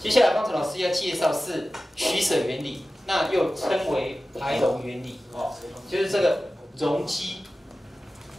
接下来方程老师要介绍是取舍原理，那又称为排容原理哦，就是这个容积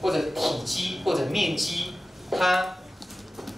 或者体积或者面积，它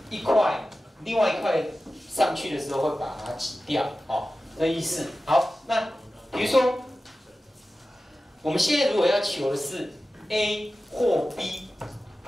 一块另外一块上去的时候会把它挤掉哦，这意思。好，那比如说我们现在如果要求的是 A 或 B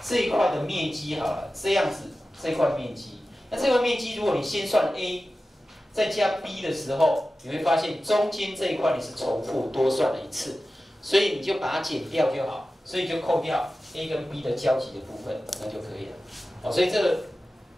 这一块的面积好了，这样子这块面积，那这块面积如果你先算 A。再加 b 的时候，你会发现中间这一块你是重复多算了一次，所以你就把它减掉就好，所以就扣掉 a 跟 b 的交集的部分，那就可以了。哦，所以这个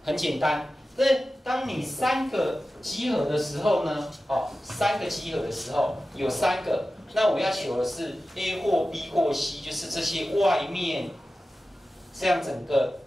很简单。那当你三个集合的时候呢？哦，三个集合的时候有三个，那我要求的是 a 或 b 或 c，就是这些外面这样整个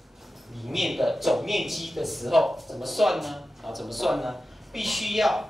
里面的总面积的时候，怎么算呢？啊，怎么算呢？必须要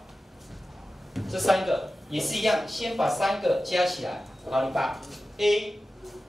这三个也是一样，先把三个加起来。好，你把 A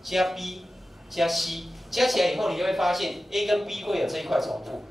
加 B 加 C 加起来以后，你就会发现 A 跟 B 会有这一块重复，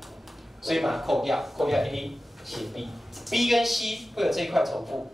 所以把它扣掉，扣掉 A 写 B。B 跟 C 会有这一块重复，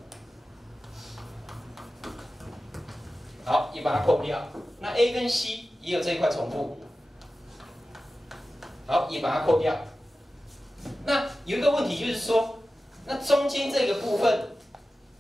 好，也把它扣掉。那 A 跟 C 也有这一块重复，好，也把它扣掉。那有一个问题就是说。那中间这个部分，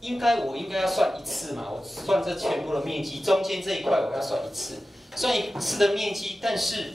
应该我应该要算一次嘛？我算这全部的面积，中间这一块我要算一次，算一次的面积。但是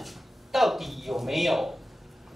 到底有没有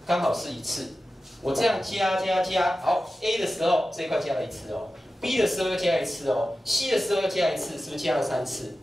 刚好是一次？我这样加加加，好，A 的时候这一块加了一次哦，B 的时候又加一次哦，C 的时候又加一次，是不是加了三次？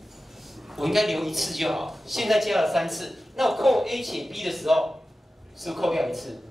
我应该留一次就好。现在加了三次，那我扣 A 且 B 的时候，是不是扣掉一次？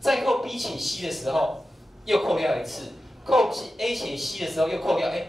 再扣 B 且 C 的时候？又扣掉一次，扣 A 且 C 的时候又扣掉，哎，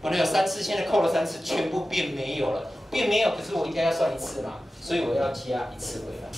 本来有三次，现在扣了三次，全部变没有了，变没有，可是我应该要算一次嘛，所以我要加一次回来，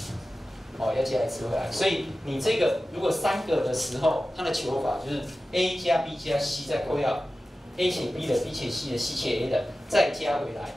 哦，要加一次回来，所以你这个如果三个的时候，它的求法就是 A 加 B 加 C 再扣掉 A 且 B 的，B 且 C 的，C 且 A 的，再加回来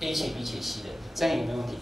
A 且 B 且 C 的，这样有没有问题？